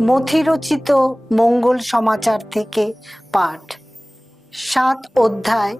মথিরচিত মঙ্গল সমাচার থেকে পাঠ। সাত অধ্যায়,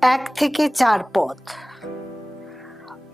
এক থেকে চার পদ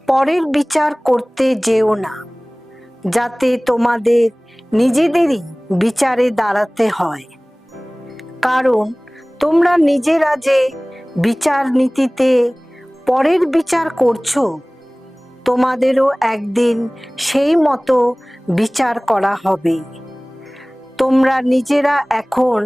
পরের বিচার করতে যেও না, যাতে তোমাদের নিজেদেরই বিচারে দাঁড়াতে হয়। কারণ তোমরা নিজেরা যে বিচার নীতিতে পরের বিচার করছ, তোমাদেরও একদিন সেই মতো বিচার করা হবে। তোমরা নিজেরা এখন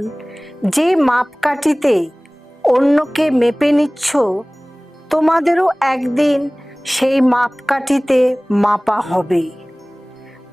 যে মাপকাঠিতে অন্যকে মেপে নিচ্ছ, তোমাদেরও একদিন সেই মাপকাঠিতে মাপা হবে।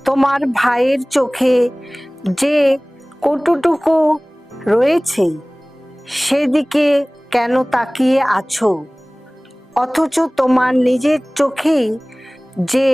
তোমার ভাইয়ের চোখে যে কটুটুকু রয়েছে, সেদিকে কেন তাকিয়ে আছো? অথচ তোমার নিজের চোখেই যে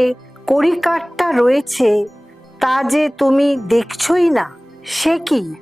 কড়িকাঠটা রয়েছে, তা যে তুমি দেখছই না। সে কি?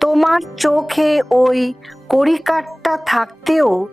তোমার চোখে ওই কড়িকাঠটা থাকতেও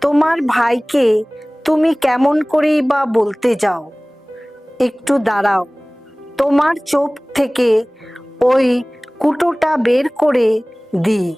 তোমার ভাইকে তুমি কেমন করেই বা বলতে যাও? একটু দাঁড়াও। তোমার চোখ থেকে ওই কুটোটা বের করে দিই।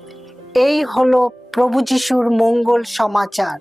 এই হলো প্রভু যিশুর মঙ্গল সমাচার।